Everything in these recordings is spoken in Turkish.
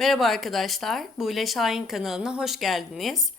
Merhaba arkadaşlar, bu ile Şahin kanalına hoş geldiniz.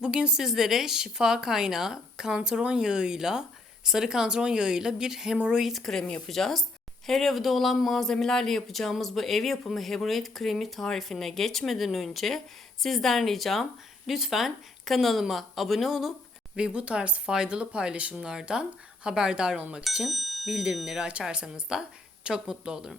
Bugün sizlere şifa kaynağı kantron yağıyla, sarı kantron yağıyla bir hemoroid kremi yapacağız. Her evde olan malzemelerle yapacağımız bu ev yapımı hemoroid kremi tarifine geçmeden önce sizden ricam lütfen kanalıma abone olup ve bu tarz faydalı paylaşımlardan haberdar olmak için bildirimleri açarsanız da çok mutlu olurum.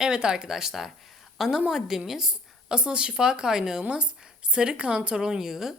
Evet arkadaşlar, ana maddemiz, asıl şifa kaynağımız sarı kantaron yağı.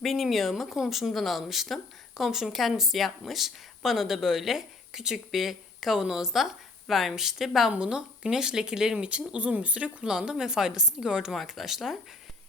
Benim yağımı komşumdan almıştım. Komşum kendisi yapmış. Bana da böyle küçük bir kavanozda vermişti. Ben bunu güneş lekelerim için uzun bir süre kullandım ve faydasını gördüm arkadaşlar.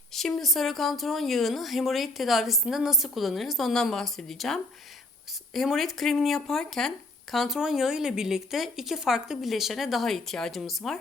Şimdi sarı kantaron yağını hemoroid tedavisinde nasıl kullanırız ondan bahsedeceğim. Hemoroid kremini yaparken kantaron yağı ile birlikte iki farklı bileşene daha ihtiyacımız var.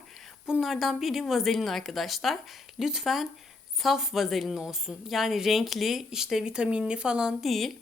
Bunlardan biri vazelin arkadaşlar. Lütfen saf vazelin olsun. Yani renkli, işte vitaminli falan değil.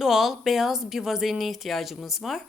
Doğal, beyaz bir vazeline ihtiyacımız var.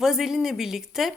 Vazelinle birlikte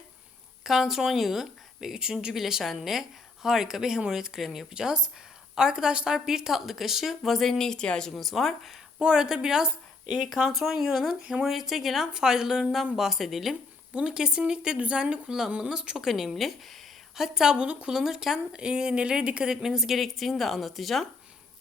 kantron yağı ve üçüncü bileşenle harika bir hemoroid kremi yapacağız. Arkadaşlar bir tatlı kaşığı vazeline ihtiyacımız var. Bu arada biraz e, kantron yağının hemoroide gelen faydalarından bahsedelim. Bunu kesinlikle düzenli kullanmanız çok önemli. Hatta bunu kullanırken e, nelere dikkat etmeniz gerektiğini de anlatacağım.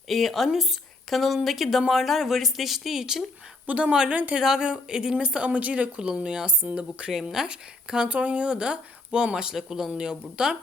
E, anüs kanalındaki damarlar varisleştiği için bu damarların tedavi edilmesi amacıyla kullanılıyor aslında bu kremler. Kanton yağı da bu amaçla kullanılıyor burada.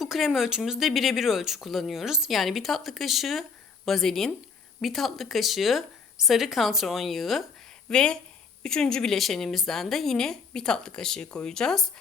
Bu krem ölçümüzde birebir ölçü kullanıyoruz. Yani bir tatlı kaşığı vazelin, bir tatlı kaşığı sarı kantron yağı ve üçüncü bileşenimizden de yine bir tatlı kaşığı koyacağız.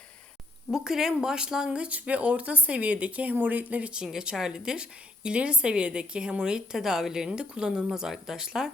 Bu krem başlangıç ve orta seviyedeki hemoroidler için geçerlidir. İleri seviyedeki hemoroid tedavilerinde kullanılmaz arkadaşlar.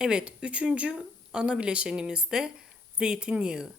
Evet, üçüncü ana bileşenimiz de zeytinyağı.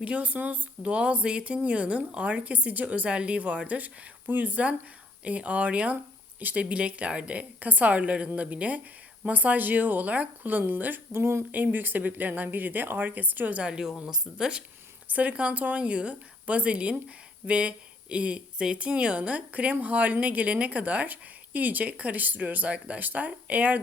Biliyorsunuz doğal zeytinyağının ağrı kesici özelliği vardır. Bu yüzden e, ağrıyan işte bileklerde, kas ağrılarında bile masaj yağı olarak kullanılır. Bunun en büyük sebeplerinden biri de ağrı kesici özelliği olmasıdır. Sarı kantaron yağı, vazelin ve e, zeytinyağını krem haline gelene kadar iyice karıştırıyoruz arkadaşlar. Eğer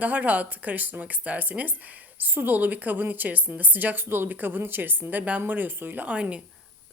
daha rahat karıştırmak isterseniz su dolu bir kabın içerisinde, sıcak su dolu bir kabın içerisinde benmari suyuyla aynı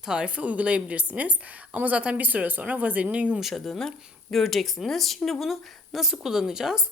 tarifi uygulayabilirsiniz. Ama zaten bir süre sonra vazelinin yumuşadığını göreceksiniz. Şimdi bunu nasıl kullanacağız?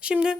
Şimdi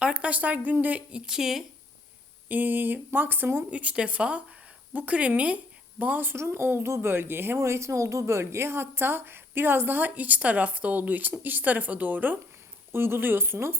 arkadaşlar günde 2 e, maksimum 3 defa bu kremi basurun olduğu bölgeye, hemoroidin olduğu bölgeye hatta biraz daha iç tarafta olduğu için iç tarafa doğru uyguluyorsunuz.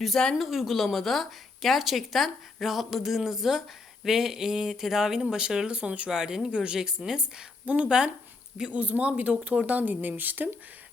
Düzenli uygulamada gerçekten rahatladığınızı ve e, tedavinin başarılı sonuç verdiğini göreceksiniz. Bunu ben bir uzman bir doktordan dinlemiştim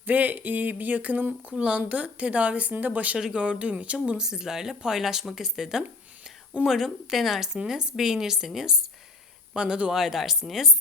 ve e, bir yakınım kullandı. Tedavisinde başarı gördüğüm için bunu sizlerle paylaşmak istedim. Umarım denersiniz, beğenirsiniz, bana dua edersiniz.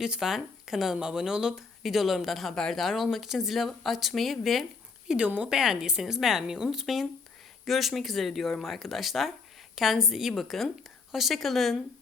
Lütfen kanalıma abone olup videolarımdan haberdar olmak için zili açmayı ve videomu beğendiyseniz beğenmeyi unutmayın. Görüşmek üzere diyorum arkadaşlar. Kendinize iyi bakın. Hoşçakalın.